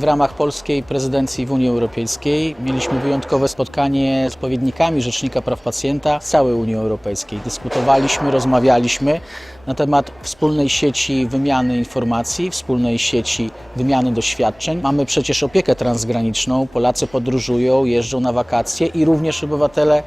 W ramach polskiej prezydencji w Unii Europejskiej mieliśmy wyjątkowe spotkanie z odpowiednikami Rzecznika Praw Pacjenta z całej Unii Europejskiej. Dyskutowaliśmy, rozmawialiśmy na temat wspólnej sieci wymiany informacji, wspólnej sieci wymiany doświadczeń. Mamy przecież opiekę transgraniczną, Polacy podróżują, jeżdżą na wakacje i również obywatele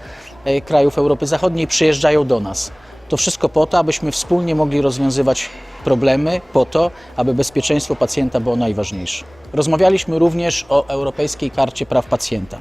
e, krajów Europy Zachodniej przyjeżdżają do nas. To wszystko po to, abyśmy wspólnie mogli rozwiązywać problemy, po to, aby bezpieczeństwo pacjenta było najważniejsze. Rozmawialiśmy również o Europejskiej Karcie Praw Pacjenta.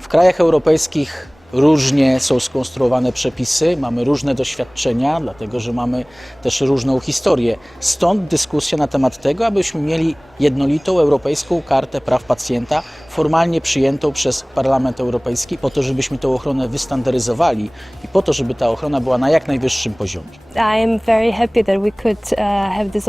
W krajach europejskich różnie są skonstruowane przepisy, mamy różne doświadczenia, dlatego że mamy też różną historię. Stąd dyskusja na temat tego, abyśmy mieli jednolitą Europejską Kartę Praw Pacjenta, formalnie przyjętą przez Parlament Europejski, po to, żebyśmy tę ochronę wystandaryzowali i po to, żeby ta ochrona była na jak najwyższym poziomie. I am very happy that we could uh, have this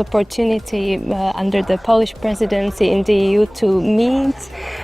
opportunity uh, under the Polish presidency in the EU to meet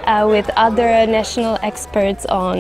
uh, with other national experts on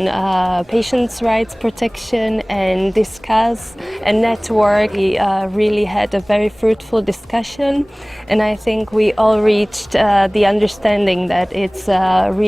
patients' rights protection and discuss a network. We really had a very fruitful discussion, and I think we all reached the understanding that it's really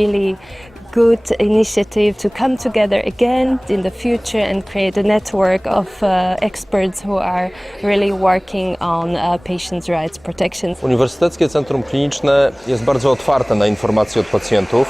good initiative to come together again in the future and create a network of uh, experts who are really working on uh, patients' rights protection. Uniwersyteckie Centrum Kliniczne jest bardzo otwarte na informacje od pacjentów,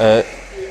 e,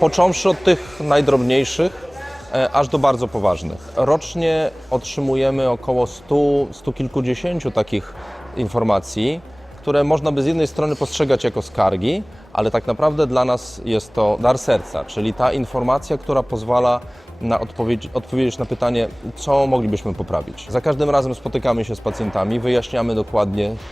począwszy od tych najdrobniejszych, e, aż do bardzo poważnych. Rocznie otrzymujemy około 100, 100 kilkudziesięciu takich informacji, które można by z jednej strony postrzegać jako skargi, ale tak naprawdę dla nas jest to dar serca, czyli ta informacja, która pozwala na odpowiedź, odpowiedzieć na pytanie, co moglibyśmy poprawić. Za każdym razem spotykamy się z pacjentami, wyjaśniamy dokładnie,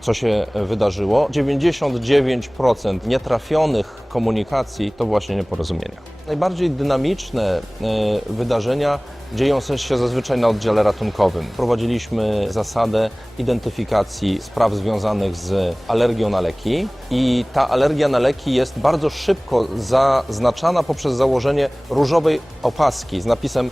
co się wydarzyło. 99% nietrafionych komunikacji to właśnie nieporozumienia. Najbardziej dynamiczne e, wydarzenia dzieją się zazwyczaj na oddziale ratunkowym. Prowadziliśmy zasadę identyfikacji spraw związanych z alergią na leki i ta alergia na leki jest bardzo szybko zaznaczana poprzez założenie różowej opaski z napisem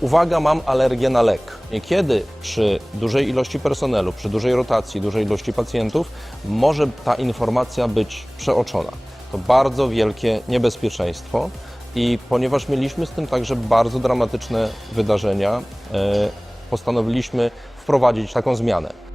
Uwaga, mam alergię na lek. Niekiedy przy dużej ilości personelu, przy dużej rotacji, dużej ilości pacjentów może ta informacja być przeoczona. To bardzo wielkie niebezpieczeństwo i ponieważ mieliśmy z tym także bardzo dramatyczne wydarzenia, e, postanowiliśmy wprowadzić taką zmianę.